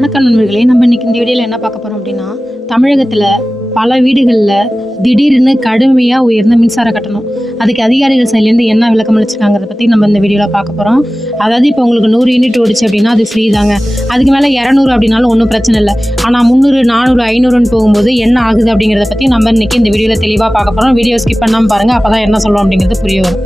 வணக்கம் நண்பர்களே நம்ம இன்றைக்கி இந்த வீடியோவில் என்ன பார்க்க போகிறோம் அப்படின்னா தமிழகத்தில் பல வீடுகளில் திடீர்னு கடுமையாக உயர்ந்த மின்சார கட்டணம். அதுக்கு அதிகாரிகள் சைட்லேருந்து என்ன விளக்கம் அளிச்சிருக்காங்கிறத பற்றி நம்ம இந்த வீடியோவில் பார்க்க போகிறோம் அதாவது இப்போ உங்களுக்கு நூறு யூனிட் ஓடிச்சு அப்படின்னா அது ஃப்ரீ தாங்க. அதுக்கு மேலே இரநூறு அப்படின்னாலும் ஒன்றும் பிரச்சனை இல்லை. ஆனால் முந்நூறு நானூறு ஐநூறுன்னு போகும்போது என்ன ஆகுது அப்படிங்கிறத பற்றி நம்ம இன்றைக்கி இந்த வீடியோவில் தெளிவாக பார்க்க போகிறோம் வீடியோ ஸ்கிப் பண்ணாமல் பாருங்கள் அப்போ தான் என்ன சொல்கிறோம் அப்படிங்கிறது புரிய வரும்.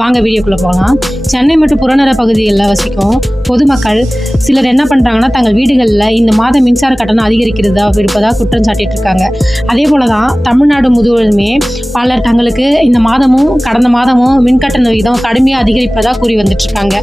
வாங்க வீடியோக்குள்ளே போகலாம். சென்னை மற்றும் புறநகர பகுதிகளில் வசிக்கும் பொதுமக்கள் சிலர் என்ன பண்ணுறாங்கன்னா தங்கள் வீடுகளில் இந்த மாத மின்சார கட்டணம் அதிகரிக்கிறதா இருப்பதாக குற்றம் சாட்டிட்டு இருக்காங்க. அதே போல தான் தமிழ்நாடு முழுவதுமே பலர் தங்களுக்கு இந்த மாதமும் கடந்த மாதமும் மின்கட்டண விகிதம் கடுமையாக அதிகரிப்பதாக கூறி வந்துட்டு இருக்காங்க.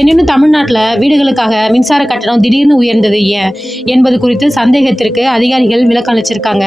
எனினும் தமிழ்நாட்டில் வீடுகளுக்காக மின்சார கட்டணம் திடீர்னு உயர்ந்தது ஏன் என்பது குறித்து சந்தேகத்திற்கு அதிகாரிகள் விளக்கம் அளிச்சிருக்காங்க.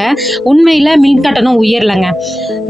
உண்மையில் மின் கட்டணம் உயரலைங்க.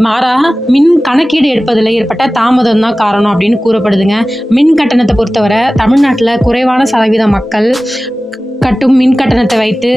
மாறா மின் கணக்கீடு எடுப்பதில் ஏற்பட்ட தாமதம் தான் காரணம் அப்படின்னு கூறப்படுதுங்க. மின் கட்டணத்தை பொறுத்தவரை தமிழ்நாட்டில் குறைவான சதவீத மக்கள் கட்டும் மின் கட்டணத்தை வைத்து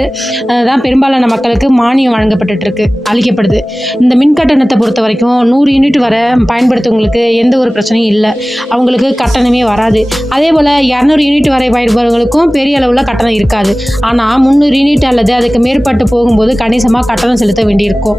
தான் பெரும்பாலான மக்களுக்கு மானியம் வழங்கப்பட்டு இருக்கு அளிக்கப்படுது. இந்த மின் கட்டணத்தை பொறுத்த வரைக்கும் நூறு யூனிட் வரை பயன்படுத்தவங்களுக்கு எந்த ஒரு பிரச்சனையும் இல்லை. அவங்களுக்கு கட்டணமே வராது. அதே போல் இரநூறு யூனிட் வரை பயன்படுறவங்களுக்கும் பெரிய அளவில் கட்டணம் இருக்காது. ஆனால் முந்நூறு யூனிட் அல்லது அதுக்கு மேற்பட்டு போகும்போது கணிசமாக கட்டணம் செலுத்த வேண்டியிருக்கும்.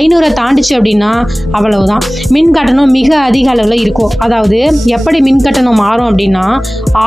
ஐநூறை தாண்டிச்சு அப்படின்னா அவ்வளவுதான். மின் கட்டணம் மிக அதிக அளவில் இருக்கும். அதாவது எப்படி மின் கட்டணம் மாறும் அப்படின்னா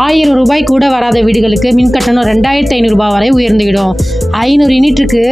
ஆயிரம் ரூபாய் கூட வராத வீடுகளுக்கு மின் கட்டணம் ரெண்டாயிரத்தி ஐநூறுரூபா வரை உயர்ந்துவிடும் ஐநூறு யூனிட்டுக்கு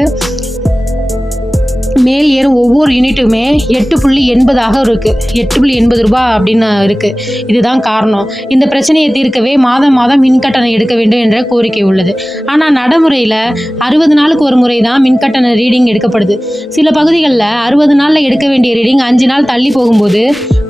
மேல் ஏறும் ஒவ்வொரு யூனிட்டுமே எட்டு புள்ளி எண்பதாக இருக்குது எட்டு புள்ளி எண்பது ரூபாய் அப்படின்னு இருக்குது இதுதான் காரணம். இந்த பிரச்சனையை தீர்க்கவே மாதம் மாதம் மின் கட்டணம் எடுக்க வேண்டும் என்ற கோரிக்கை உள்ளது. ஆனால் நடைமுறையில் அறுபது நாளுக்கு ஒரு முறை தான் மின் கட்டண ரீடிங் எடுக்கப்படுது. சில பகுதிகளில் அறுபது நாளில் எடுக்க வேண்டிய ரீடிங் அஞ்சு நாள் தள்ளி போகும்போது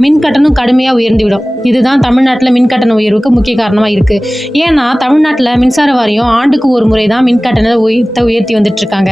மின் கட்டணம் கடுமையாக உயர்ந்துவிடும். இதுதான் தமிழ்நாட்டில் மின் கட்டண உயர்வுக்கு முக்கிய காரணமாக இருக்குது ஏன்னா தமிழ்நாட்டில் மின்சார வாரியம் ஆண்டுக்கு ஒரு முறை தான் மின்கட்டணத்தை உயர்த்த உயர்த்தி வந்துட்டுருக்காங்க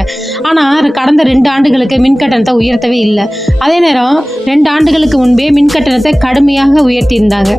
ஆனால் கடந்த ரெண்டு ஆண்டுகளுக்கு மின் கட்டணத்தை உயர்த்தவே இல்லை. அதே நேரம் ரெண்டு ஆண்டுகளுக்கு முன்பே மின் கட்டணத்தை கடுமையாக உயர்த்தி இருந்தாங்க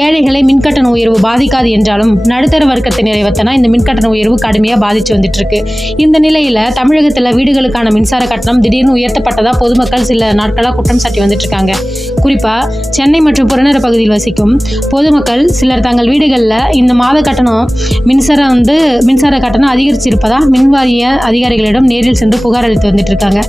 ஏழைகளை மின்கட்டண உயர்வு பாதிக்காது என்றாலும் நடுத்தர வர்க்கத்தினரை வத்தனா இந்த மின்கட்டண உயர்வு கடுமையாக பாதிச்சு வந்துட்டு இருக்கு இந்த நிலையில் தமிழகத்தில் வீடுகளுக்கான மின்சார கட்டணம் திடீர்னு உயர்த்தப்பட்டதாக பொதுமக்கள் சில நாட்களாக குற்றம் சாட்டி வந்துட்டு இருக்காங்க குறிப்பாக சென்னை மற்றும் புறநகர பகுதியில் வசிக்கும் பொதுமக்கள் சிலர் தங்கள் வீடுகளில் இந்த மாத கட்டணம் மின்சாரம் வந்து மின்சார கட்டணம் அதிகரிச்சிருப்பதா மின்வாரிய அதிகாரிகளிடம் நேரில் சென்று புகார் அளித்து வந்துட்டு இருக்காங்க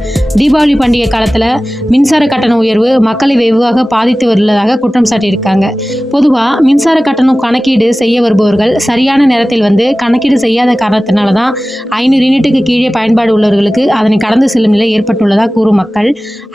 தீபாவளி பண்டிகை காலத்தில் மின்சார கட்டண உயர்வு மக்களை வெகுவாக பாதித்து வருவதாக குற்றம் சாட்டியிருக்காங்க. பொதுவாக மின்சார கட்டணம் கணக்கீடு செய்ய வருபவர்கள் சரியான நேரத்தில் வந்து கணக்கீடு செய்யாத காரணத்தினால தான் ஐநூறு யூனிட்டுக்கு கீழே பயன்பாடு உள்ளவர்களுக்கு அதனை கடந்து செல்லும் நிலை ஏற்பட்டுள்ளதாக கூறும் மக்கள்.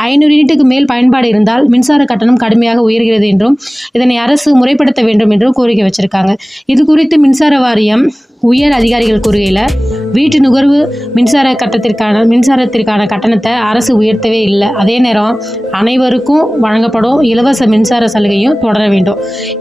ஐநூறு யூனிட்டுக்கு மேல் பயன்பாடு இருந்தால் மின்சார கட்டணம் கடுமையாக உயர்கிறது என்றும் இதனை அரசு முறைப்படுத்த வேண்டும் என்றும் கோரிக்கை வச்சிருக்காங்க. இது குறித்து மின்சார வாரியம் உயர் அதிகாரிகள் கூறுகையில் வீட்டு நுகர்வு மின்சார கட்டத்திற்கான மின்சாரத்திற்கான கட்டணத்தை அரசு உயர்த்தவே இல்லை. அதே நேரம் அனைவருக்கும் வழங்கப்படும் இலவச மின்சார சலுகையும் தொடர வேண்டும்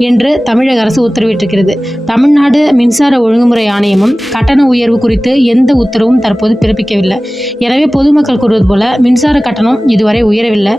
என்று தமிழக அரசு உத்தரவிட்டிருக்கிறது. தமிழ்நாடு மின்சார ஒழுங்குமுறை ஆணையமும் கட்டண உயர்வு குறித்து எந்த உத்தரவும் தற்போது பிறப்பிக்கவில்லை. எனவே பொதுமக்கள் கூறுவது போல மின்சார கட்டணம் இதுவரை உயரவில்லை.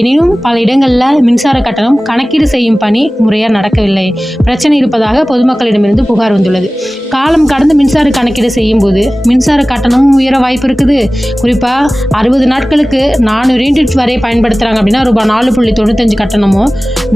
எனினும் பல இடங்களில் மின்சார கட்டணம் கணக்கீடு செய்யும் பணி முறையாக நடக்கவில்லை. பிரச்சனை இருப்பதாக பொதுமக்களிடமிருந்து புகார் வந்துள்ளது. காலம் கடந்து மின்சார கணக்கீடு செய்யும் போது மின்சார கட்டணமும் உயர வாய்ப்பு இருக்குது. குறிப்பாக அறுபது நாட்களுக்கு நானூறு யூனிட் வரை பயன்படுத்துகிறாங்க அப்படின்னா ரூபாய் நாலு புள்ளி தொண்ணூத்தஞ்சு கட்டணமும்.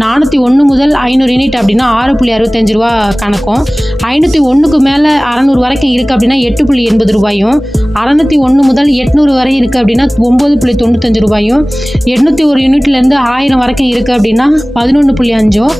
நானூற்றி ஒன்று முதல் ஐநூறு யூனிட் அப்படின்னா ஆறு புள்ளி அறுபத்தஞ்சு ரூபா கணக்கும். ஐநூற்றி ஒன்றுக்கு மேலே அறநூறு வரைக்கும் இருக்குது அப்படின்னா எட்டு புள்ளி எண்பது ரூபாயும் அறநூற்றி ஒன்று முதல் எட்நூறு வரை இருக்குது அப்படின்னா ஒம்பது புள்ளி தொண்ணூத்தஞ்சு ரூபாயும் எட்நூற்றி ஒரு யூனிட்லேருந்து ஆயிரம் வரைக்கும் இருக்குது அப்படின்னா பதினொன்று புள்ளி அஞ்சும்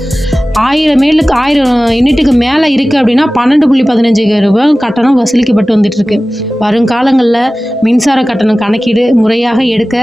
ஆயிரம் மேலுக்கு ஆயிரம் யூனிட்டுக்கு மேலே இருக்குது அப்படின்னா பன்னெண்டு புள்ளி பதினஞ்சு ரூபாய் கட்டணம் வசூலிக்கப்பட்டு வந்துட்டு இருக்கு வருங்காலங்களில் மின்சார கட்டணம் கணக்கீடு முறையாக எடுக்க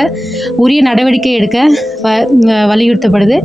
உரிய நடவடிக்கை எடுக்க வ- வலியுறுத்தப்படுது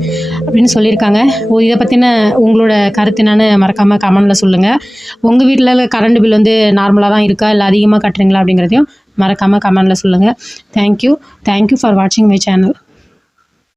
அப்படின்னு சொல்லியிருக்காங்க. இதை பற்றின உங்களோட கருத்து என்னன்னு மறக்காமல் கமெண்டில் சொல்லுங்கள் உங்கள் வீட்டில் கரண்ட் பில் வந்து நார்மலாக தான் இருக்கா? இல்லை அதிகமாக கட்டுறீங்களா அப்படிங்கிறதையும் மறக்காமல் கமெண்டில் சொல்லுங்கள் thank you thank you for வாட்சிங் மை சேனல்